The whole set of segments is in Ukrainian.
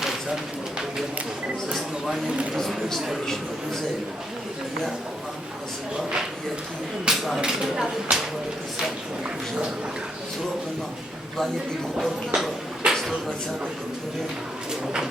20 року заснування історичного музею. Я вам називав, які зараз проводитися вже зроблено в плані підготовки до 120-х років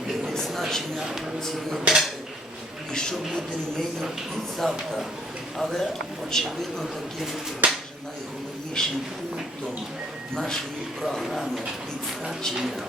відзначення цієї дати, і що буде нині і завтра. Але очевидно таким найголовнішим пунктом нашої програми відзначення,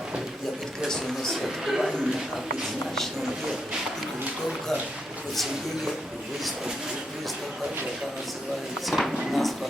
я підкреслюю не святкування, а відзначення є підготовка до цієї виставки, виставка, яка називається назва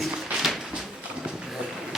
від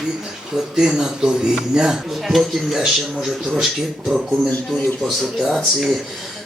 від Хотина до Відня. Потім я ще може трошки прокоментую по ситуації.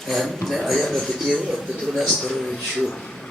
Е, А я би хотів Петру Несторовичу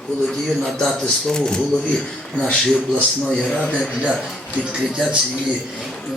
Колодію надати слово голові нашої обласної ради для відкриття цієї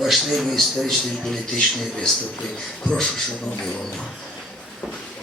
важливої історичної політичної виставки. Прошу, шановний голова.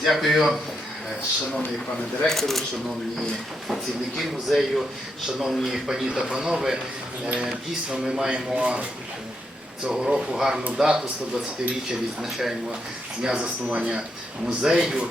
Дякую, е, шановний пане директору, шановні працівники музею, шановні пані та панове. Е, Дійсно, ми маємо цього року гарну дату, 120-річчя відзначаємо дня заснування музею.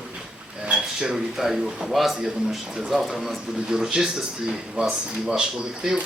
Е, Щиро вітаю вас. Я думаю, що це завтра у нас будуть урочистості, вас і ваш колектив.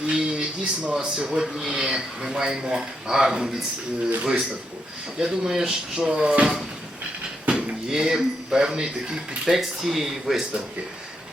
І дійсно сьогодні ми маємо гарну е, виставку. Я думаю, що є певний такий підтекст цієї виставки,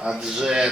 адже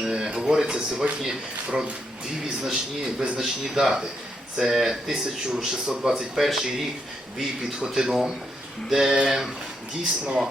е, говориться сьогодні про дві визначні, визначні дати. Це 1621 рік бій під Хотином, де дійсно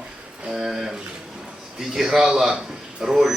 відіграла роль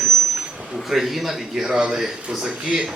Україна, відіграли козаки,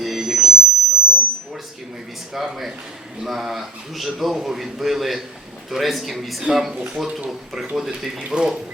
е, які разом з польськими військами на дуже довго відбили турецьким військам охоту приходити в Європу.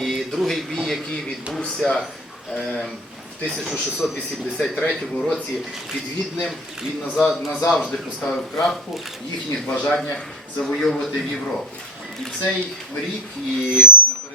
І другий бій, який відбувся е, в 1683 році під Віднем, він назавжди поставив крапку їхніх бажаннях завойовувати в Європу. І цей рік і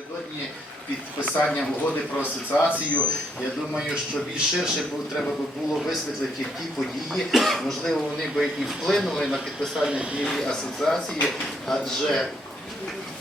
напередодні підписання угоди про асоціацію, я думаю, що більш ширше треба було висвітлити ті події. Можливо, вони би і вплинули на підписання тієї асоціації, адже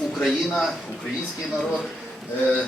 Україна, український народ е,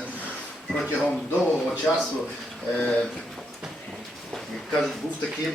протягом довгого часу, е, як кажуть, був таким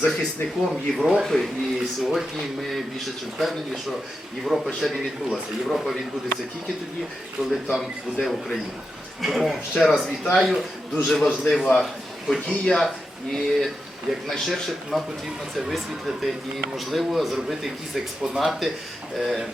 захисником Європи. І сьогодні ми більше чим впевнені, що Європа ще не відбулася. Європа відбудеться тільки тоді, коли там буде Україна. Тому ще раз вітаю, дуже важлива подія. І якнайширше нам потрібно це висвітлити і, можливо, зробити якісь експонати е,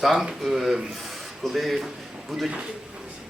там, е, коли будуть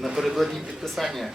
напередодні підписання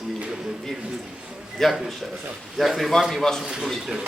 цієї вільності. Дякую ще раз. Дякую вам і вашому колективу.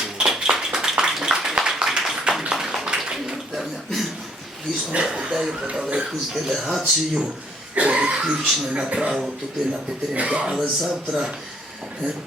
Дійсно ідею подали якусь делегацію відключно направо туди на підтримку, але завтра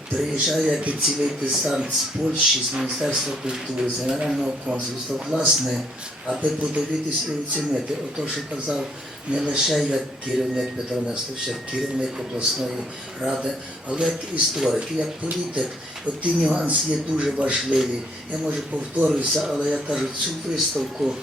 приїжджає офіційний десант з Польщі, з Міністерства культури, з Генерального консульства, власне, аби подивитися і оцінити. Ото, що казав не лише як керівник Петро як керівник обласної ради, але як історик, як політик. От ті нюанси є дуже важливі. Я може повторююся, але я кажу, цю виставку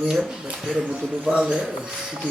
ми перемоделювали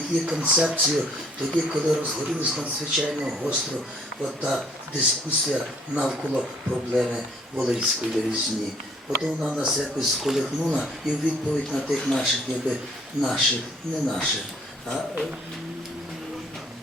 її концепцію тоді, коли розгорілася надзвичайно гостро ота дискусія навколо проблеми Волинської різні. От вона нас якось сколихнула і в відповідь на тих наших, якби наших, не наших, а е,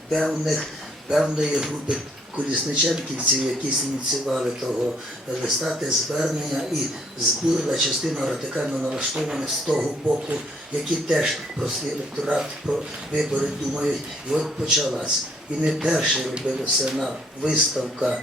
певних, певної групи колісниченківців, які ініціювали того листа, звернення і збурила частину радикально налаштованих з того боку, які теж про свій електорат, про вибори думають. І от почалась. І не перше робилася на виставка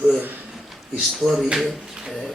в історії е,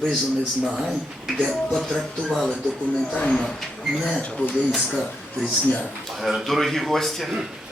визваних змагань, де потрактували документально не Волинська різня. Е, Дорогі гості,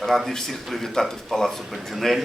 радий всіх привітати в Палацу Бальдінелі.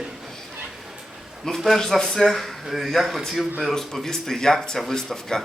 Ну, перш за все, е, я хотів би розповісти, як ця виставка,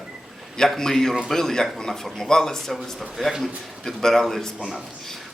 як ми її робили, як вона формувалася, ця виставка, як ми підбирали експонати.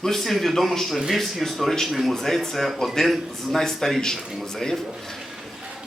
Ну, всім відомо, що Львівський історичний музей це один з найстаріших музеїв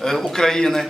е, України,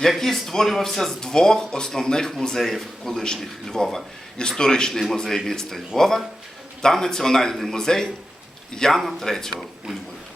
який створювався з двох основних музеїв колишніх Львова: історичний музей міста Львова та Національний музей Яна III у Львові.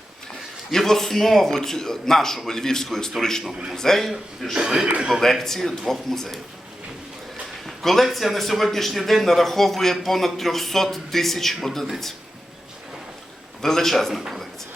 І в основу нашого Львівського історичного музею пішли колекції двох музеїв. Колекція на сьогоднішній день нараховує понад 300 тисяч одиниць. Величезна колекція.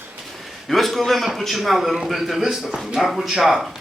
І ось коли ми починали робити виставку на початку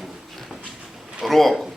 року,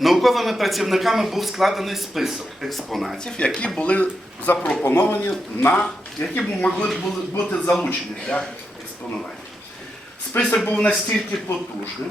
науковими працівниками був складений список експонатів, які були запропоновані на які могли бути залучені для експонування. Список був настільки потужним,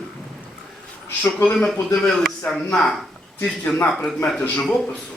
що коли ми подивилися на, тільки на предмети живопису,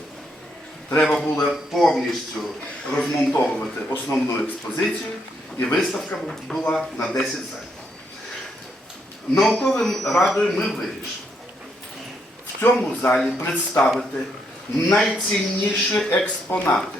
треба було повністю розмонтовувати основну експозицію, і виставка була на 10 залів. Науковим радою ми вирішили в цьому залі представити найцінніші експонати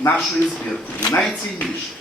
нашої збірки. Найцінніші.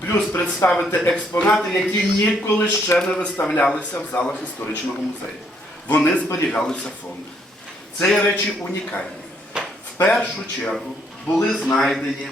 Плюс представити експонати, які ніколи ще не виставлялися в залах історичного музею. Вони зберігалися в фондах. Це є речі унікальні. В першу чергу були знайдені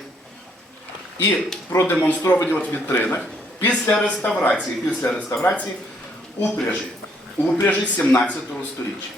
і продемонстровані от вітринах після реставрації, після реставрації упряжі, упряжі 17 століття.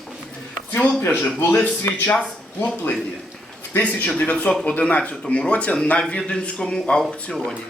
Ці упряжі були в свій час куплені в 1911 році на Віденському аукціоні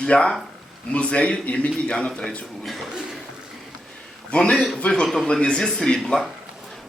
для музею імені Яна III Луївського. Вони виготовлені зі срібла,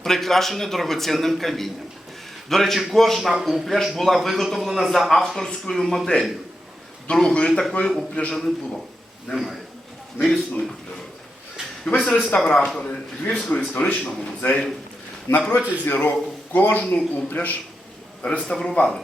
прикрашені дорогоцінним камінням. До речі, кожна упряж була виготовлена за авторською моделлю. Другої такої упряжі не було. Немає. Не існує в природі. І ось реставратори Львівського історичного музею на протязі року кожну упряж реставрували.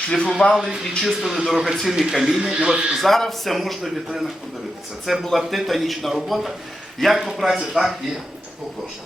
Шліфували і чистили дорогоцінні каміння. І от зараз все можна в вітринах подивитися. Це була титанічна робота, як по праці, так і по коштах.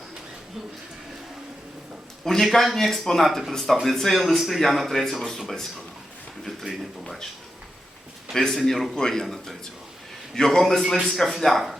Унікальні експонати представлені. Це є листи Яна III Собецького в вітрині побачите. Писані рукою Яна III. Його мисливська фляга.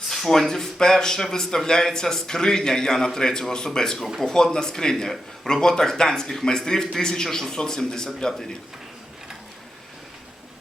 З фондів вперше виставляється скриня Яна III Собецького, походна скриня в роботах данських майстрів 1675 рік.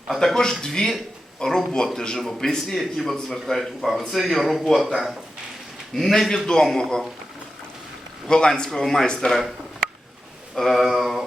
А також дві роботи живописні, які от звертають увагу. Це є робота невідомого голландського майстера е,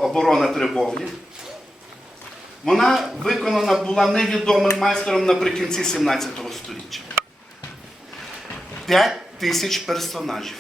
оборона Трибовлі. Вона виконана була невідомим майстером наприкінці 17 століття. П'ять тисяч персонажів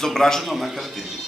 зображено на картині.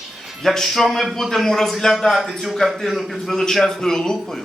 Якщо ми будемо розглядати цю картину під величезною лупою,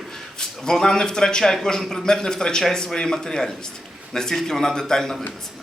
вона не втрачає, кожен предмет не втрачає своєї матеріальності, настільки вона детально виписана.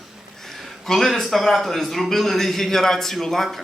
Коли реставратори зробили регенерацію лака,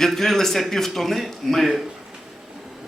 відкрилися півтони, ми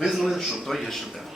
визнали, що то є шедевр.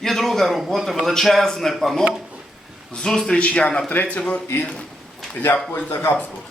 І друга робота величезне пано Зустріч Яна III і Леопольда Габсбурга.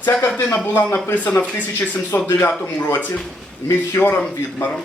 Ця картина була написана в 1709 році Мільхіором Відмаром,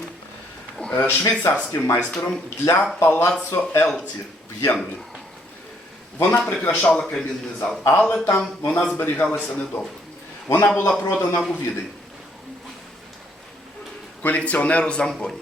е, швейцарським майстером для Палаццо Елці в Єнві. Вона прикрашала камінний зал, але там вона зберігалася недовго. Вона була продана у Відень колекціонеру Замбоні.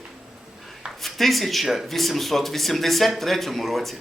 В 1883 році,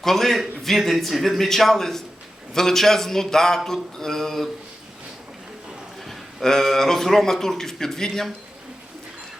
коли віденці відмічали величезну дату е, е, розгрома турків під Відням,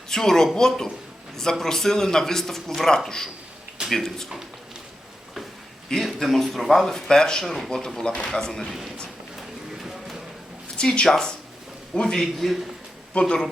цю роботу запросили на виставку в ратушу Віденську. І демонстрували вперше робота була показана віденцям. В цей час у Відні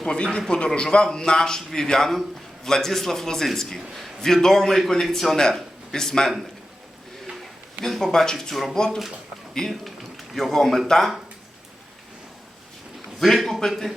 по Відні подорожував наш львів'янин Владислав Лозинський, відомий колекціонер, письменник. Він побачив цю роботу І його мета викупити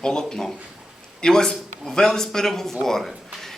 полотно. І ось велись переговори.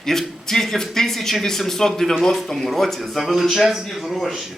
І тільки в 1890 році за величезні гроші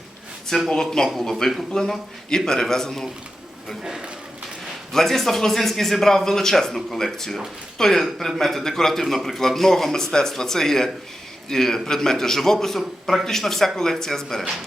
це полотно було викуплено і перевезено в Львів. Владислав Лозинський зібрав величезну колекцію. То є предмети декоративно-прикладного мистецтва, це є е, предмети живопису. Практично вся колекція збережена.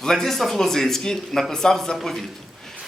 Владислав Лозинський написав заповіт.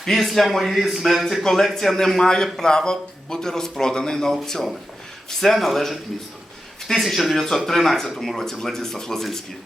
Після моєї смерті колекція не має права бути розпроданою на аукціонах. Все належить місту. В 1913 році Владислав Лозинський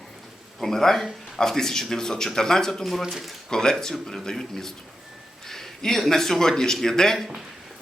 помирає, а в 1914 році колекцію передають місту. І на сьогоднішній день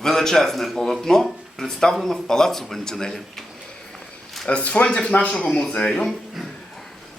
величезне полотно представлено в Палацу Бандінелі. З фондів нашого музею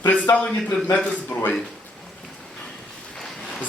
представлені предмети зброї.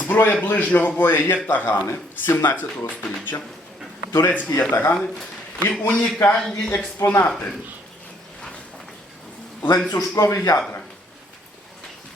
Зброя ближнього бою є тагани 17 століття, турецькі ятагани і унікальні експонати. Ланцюжкові ядра.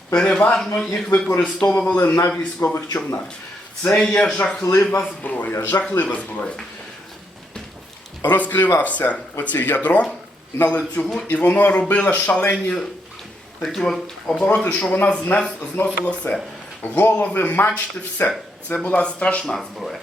Переважно їх використовували на військових човнах. Це є жахлива зброя, жахлива зброя. Розкривався оце ядро на ланцюгу, і воно робило шалені такі от обороти, що вона зносила все. Голови, мачти, все. Це була страшна зброя.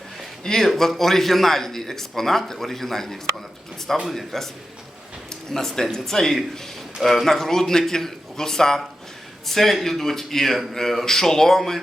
І от оригінальні експонати, оригінальні експонати представлені якраз на стенді. Це і е, нагрудники гусар, це йдуть і е, шоломи.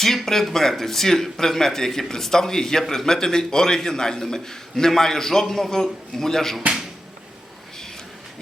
Всі предмети, всі предмети, які представлені, є предметами оригінальними. Немає жодного муляжу.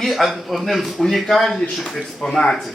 І одним з унікальніших експонатів,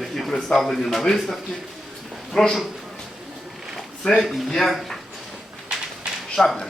які представлені на виставці, прошу, це є шабля.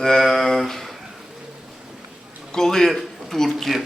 Е, коли турки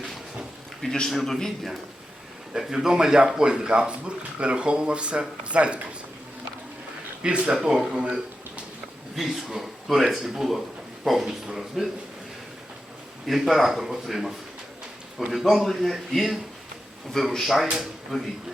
підійшли до Відня, як відомо, Леопольд Габсбург переховувався в Зальцбурзі. Після того, коли військо турецьке було повністю розбите, імператор отримав повідомлення і вирушає до Відня.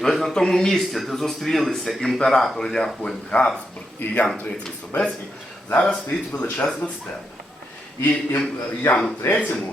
І ось на тому місці, де зустрілися імператор Леопольд Габсбург і Ян III Собецький, зараз стоїть величезна стела. І Яну III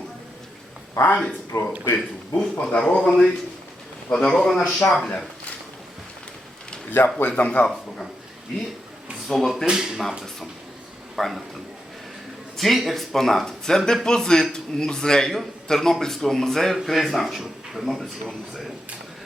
пам'ять про битву був подарований, подарована шабля Леопольдом Габсбургом і з золотим написом пам'ятним. Ці експонати це депозит музею, Тернопільського музею, краєзнавчого Тернопільського музею.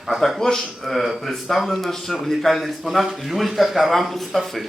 А також е, представлено ще унікальний експонат люлька Кара Мустафи.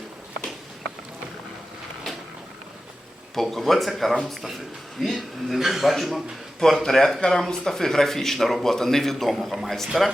Полководця Кара Мустафи. І ми бачимо портрет Кара Мустафи, графічна робота невідомого майстера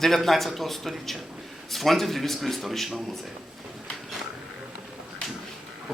19 століття з фондів Львівського історичного музею.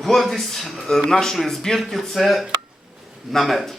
Гордість е, нашої збірки це намет.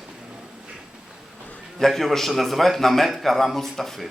Як його ще називають, намет Кара Мустафи.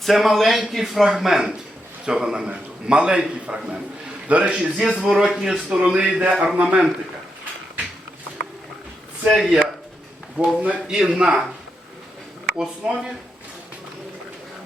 Це маленький фрагмент цього намету. Маленький фрагмент. До речі, зі зворотньої сторони йде орнаментика. Це є вовна і на основі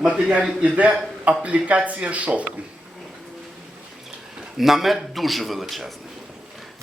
матеріалів іде аплікація шовком. Намет дуже величезний.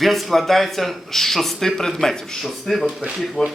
Він складається з шести предметів, з шести от таких от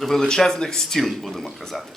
величезних стін, будемо казати.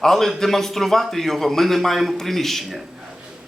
Але демонструвати його ми не маємо приміщення,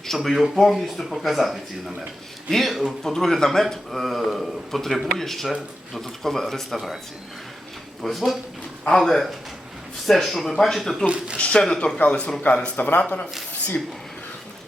щоб його повністю показати, цей намет. І, по-друге, намет е, потребує ще додаткової реставрації. Але все, що ви бачите, тут ще не торкалась рука реставратора, всі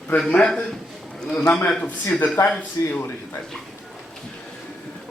предмети намету, всі деталі, всі оригінальні.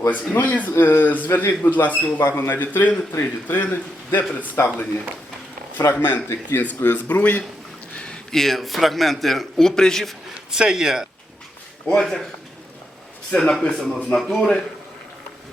Ось. Ну і е, зверніть, будь ласка, увагу на вітрини, три вітрини, де представлені фрагменти кінської зброї і фрагменти упряжів. Це є одяг, все написано з натури.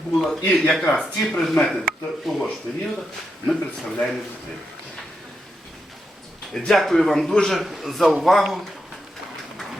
Було. І якраз ці предмети того ж періоду ми представляємо дітей. Дякую вам дуже за увагу.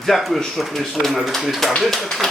Дякую, що прийшли на відкриття виставки.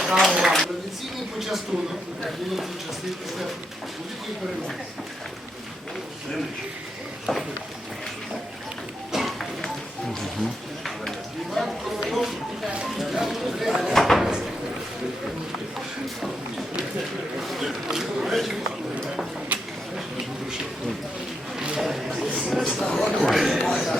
Традиційний почастунок, як було ті.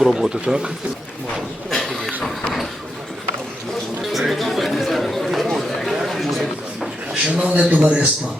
Дійсно попробувати, так? Шановне товариство,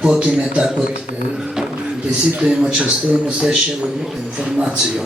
поки ми так от е, бесідуємо, частуємося ще одну інформацію.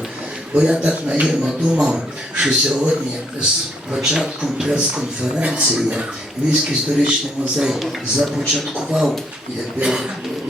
Бо я так наївно думав, що сьогодні з початком прес-конференції Львівський історичний музей започаткував якби,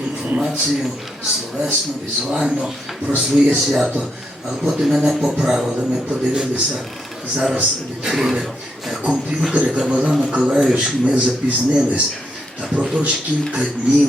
інформацію словесно, візуально про своє свято. Але потім мене поправили, ми подивилися, зараз відкрили е, комп'ютери, Кабала Миколаївич, ми запізнились. Та продовж кілька днів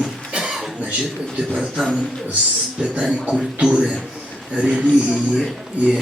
значить, департамент з питань культури, релігії і, е,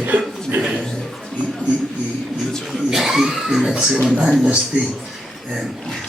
і, і, і, і, і, національностей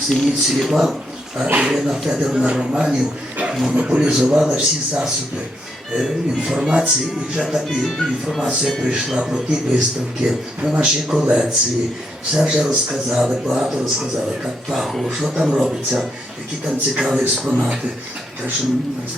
зініціював, а Ірина Федоровна Романів монополізувала всі засоби інформації, і вже так і інформація прийшла про ті виставки, про наші колекції. Все вже розказали, багато розказали, так фахово, що там робиться, які там цікаві експонати. Так що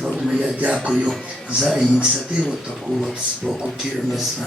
словно я дякую за ініціативу таку от з боку керівництва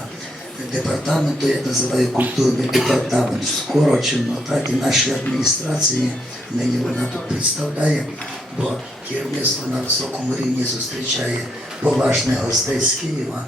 департаменту, я називаю культурний департамент, скорочено, так і наші адміністрації нині вона тут представляє, бо керівництво на високому рівні зустрічає поважних гостей з Києва.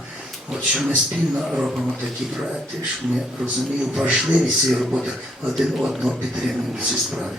От що ми спільно робимо такі проекти, що ми розуміємо важливість цієї роботи один одного підтримуємо в цій справі.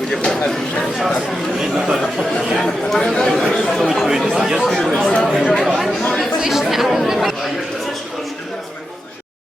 Відповіді